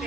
หั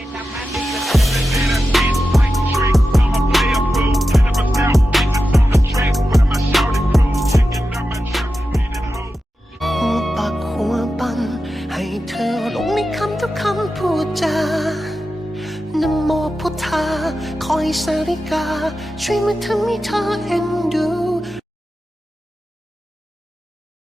วปักหัวปั๊มให้เธอลงในคำทุกคำพูดจานโมพุทธา คอยสาริกา ช่วยมาทำให้เธอเอ็นดู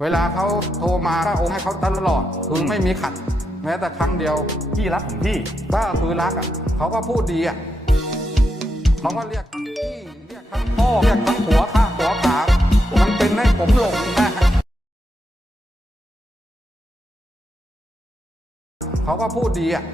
เวลาเขาโทรมาก็องค์ให้เขาตลอดคือไม่มีขัด แม้แต่ครั้งเดียว พี่รักของพี่ก็คือรักอะเขาก็พูดดีอะเขาก็เรียกทั้งพี่เรียกทั้งพ่อเรียกทั้งหัวข้าหัวขามันเป็นให้ผมหลงนะเขาก็พูดดีอะ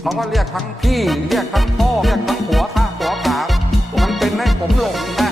เขาก็เรียกทั้งพี่เรียกทั้งพ่อเรียกทั้งหัวข้าหัวขามันเป็นให้ผมหลงนะ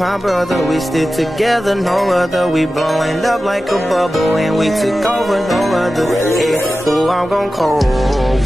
my brother, we stick together, no other. We blowing up like a bubble, and we took over, no other. Eh, who I'm gon' call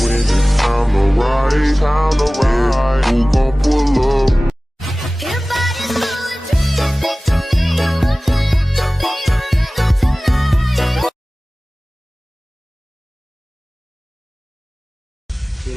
with? Time to ride, time to ride. Who gon'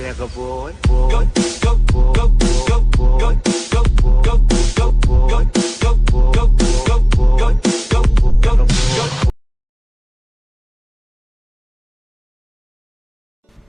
ทีแรกก็โบยโบยโบยโบยโบยโบยโบยโบยโบย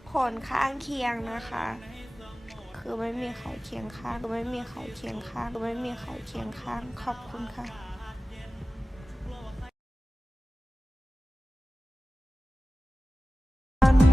ผลข้างเคียงนะคะ คือไม่มีใครเคียงข้างคือไม่มีใครเคียงข้างคือไม่มีใครเคียงข้าง ขอบคุณค่ะ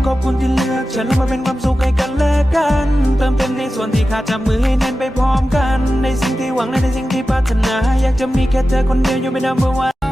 ขอบคุณที่เลือก ฉันแล้วมาเป็นความสุขให้กันและกัน เติมเต็มในส่วนที่ขาดจับมือให้แน่นไปพร้อมกัน ในสิ่งที่หวังและในสิ่งที่ปรารถนา อยากจะมีแค่เธอคนเดียวอยู่เป็น number one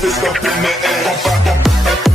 fist up in the air.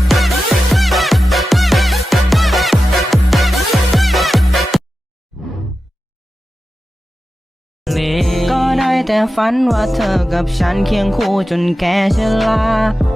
ก็ได้แต่ฝันว่าเธอกับฉันเคียงคู่จนแก่ชรา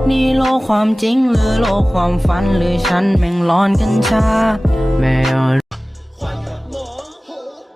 นี่โลกความจริงหรือโลกความฝันหรือฉันแม่งร้อนกันชา แม่ยอ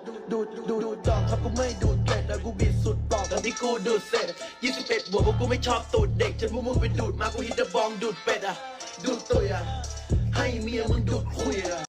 ดูดดูดดูดดอกครับกูไม่ดูดเกล็ดแต่กูบิดสุด ตอนที่กูดูดเสร็จ21บเอ็ดบวกเพราะกูไม่ชอบตูดเด็กจนพวกมึงไปดูดมากูฮิตเดอะบองดูดเป็ดอะ ดูดตุยอะ ให้เมียมึงดูดคุยอะ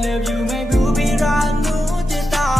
เลิฟอยู่ไม่รู้พี่รักหนูจะตา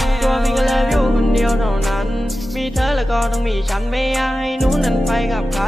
ยตัวพี่ก็เลิฟอยู่คนเดียวเท่านั้นมีเธอแล้วก็ต้องมีฉันไม่อยากให้หนูนั้นไปกับใคร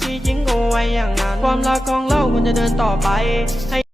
ที่จริงก็ไว้อย่างนั้น ความรักของเราควรจะเดินต่อไปให้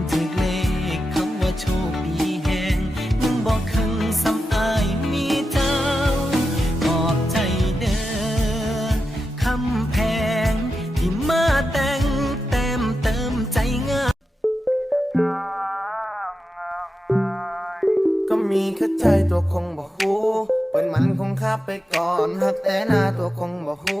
ข้ามไปก่อนหักแต่หน้าตัวคงบอกฮู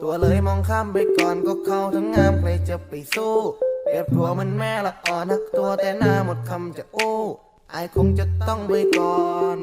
ตัวเลยมองข้ามไปก่อนก็เข้าทั้งงามใครจะไปสู้เปรียบตัวมันแม่ละอ่อนหักตัวแต่หน้าหมดคำจะโอ้อายคงจะต้องไปก่อน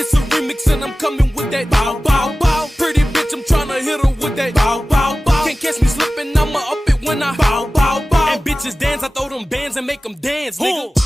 It's a remix and I'm coming with that bow bow bow. Pretty bitch, I'm tryna hit her with that bow bow bow. Can't catch me slipping, I'ma up it when I bow bow bow. And bitches dance, I throw them bands and make them dance, nigga.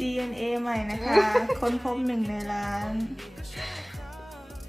DNA ใหม่นะคะ ค้นพบหนึ่งในล้าน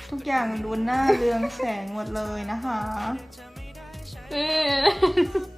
ทุกอย่างดูหน้าเรืองแสงหมดเลยนะคะ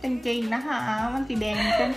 จริงๆนะคะ มันสีแดงเป็น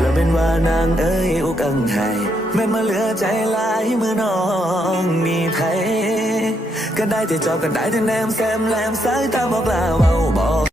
แล้วเป็นว่านางเอ้ยอุกังไห้แม่นมาเหลือใจหลายมือน้องมีไผก็ได้แต่จอบก็ได้แต่แนมแซมแลมสายตาบอกลาเว้าบอก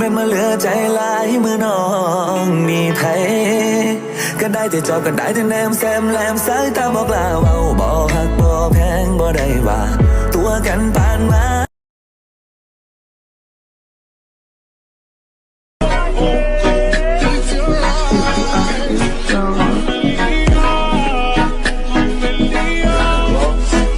แม่นมาเหลือใจหลายมือน้องมีไผก็ได้แต่จอบก็ได้แต่แนมแซมแลมสายตาบอกลาเว้าบอกหักบ่แพงบ่ได้ว่า ตัวกันปานมา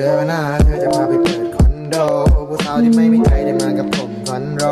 เจอหน้าเธอจะพาไปเปิดคอนโดผู้สาวที่ไม่มีใจได้มากับผมคอนโด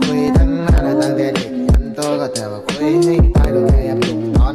คุยทั้งหน้าและตั้งแต่เด็กยันโตก็แต่ว่าคุยให้ตายลงแอบหลุมนอน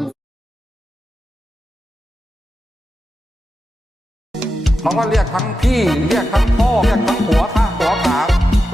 เขาก็เรียกทั้งพี่ เรียกทั้งพ่อ เรียกทั้งหัวข้าหัวขา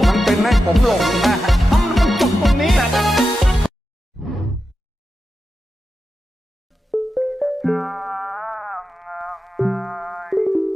มันเป็นให้ผมหลงนะ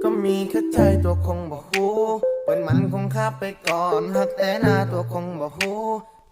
ก็มีแค่ใจตัวคงบอฮู้เป็นมันคงข้าไปก่อนหักแต่หน้าตัวคงบอฮู้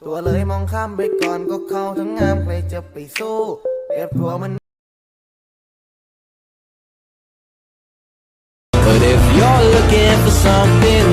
ตัวเลยมองข้ามไปก่อนก็เข้าทั้งงามใครจะไปสู้เปรียบตัวมัน But if you're looking for something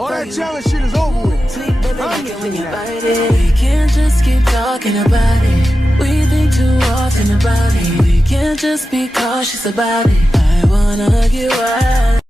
All that challenge shit is over with. Sweet baby, I'm like when you bite it. We can't just keep talking about it. We think too often about it. We can't just be cautious about it. I wanna get wild.